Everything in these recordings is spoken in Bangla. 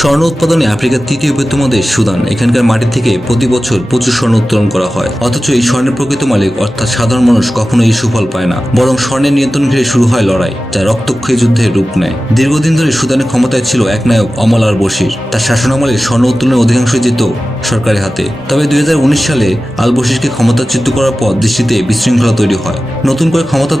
স্বর্ণ উৎপাদনে আফ্রিকার তৃতীয় বৃহত্তম দেশ সুদান। এখানকার মাটি থেকে প্রতি বছর প্রচুর স্বর্ণ উত্তোলন করা হয়। অথচ এই স্বর্ণের প্রকৃত মালিক, অর্থাৎ সাধারণ মানুষ কখনো এই সুফল পায় না। বরং স্বর্ণের নিয়ন্ত্রণ ঘিরে শুরু হয় লড়াই, যা রক্তক্ষয়ী যুদ্ধের রূপ নেয়। দীর্ঘদিন ধরে সুদানের ক্ষমতায় ছিল এক নায়ক, অমল আর বশির। তার শাসনামলে স্বর্ণ উত্তোলনের অধিকাংশ যেত সরকারের হাতে। তবে দুই হাজার উনিশ সালে আল বশিরকে ক্ষমতাচ্যুত করার পর দৃষ্টিতে বিশৃঙ্খলা তৈরি হয়। নতুন করে ক্ষমতা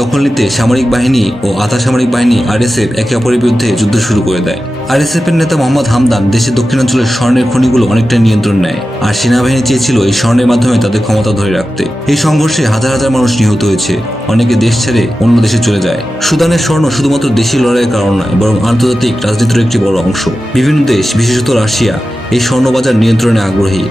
দখল নিতে সামরিক বাহিনী ও আধা সামরিক বাহিনী আরএসএফ একে অপরের বিরুদ্ধে যুদ্ধ শুরু করে দেয়। আরএসএফ এর নেতা মোহাম্মদ হামদান দেশের দক্ষিণাঞ্চলের স্বর্ণের খনিগুলো অনেকটা নিয়ন্ত্রণ নেয়, আর সেনাবাহিনী চেয়েছিল এই স্বর্ণের মাধ্যমে তাদের ক্ষমতা ধরে রাখতে। এই সংঘর্ষে হাজার হাজার মানুষ নিহত হয়েছে, অনেকে দেশ ছেড়ে অন্য দেশে চলে যায়। সুদানের স্বর্ণ শুধুমাত্র দেশি লড়াইয়ের কারণ নয়, বরং আন্তর্জাতিক রাজনীতির একটি বড় অংশ। বিভিন্ন দেশ, বিশেষত রাশিয়া এই স্বর্ণবাজার নিয়ন্ত্রণে আগ্রহী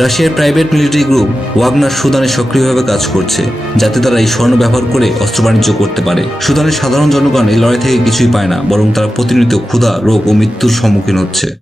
রাশিয়ার প্রাইভেট মিলিটারি গ্রুপ ওয়াগনার সুদানে সক্রিয়ভাবে কাজ করছে, যাতে তারা এই স্বর্ণ ব্যবহার করে অস্ত্র বাণিজ্য করতে পারে। সুদানের সাধারণ জনগণ এই লড়াই থেকে কিছুই পায় না, বরং তারা প্রতিনিয়ত ক্ষুধা, রোগ ও মৃত্যুর সম্মুখীন হচ্ছে।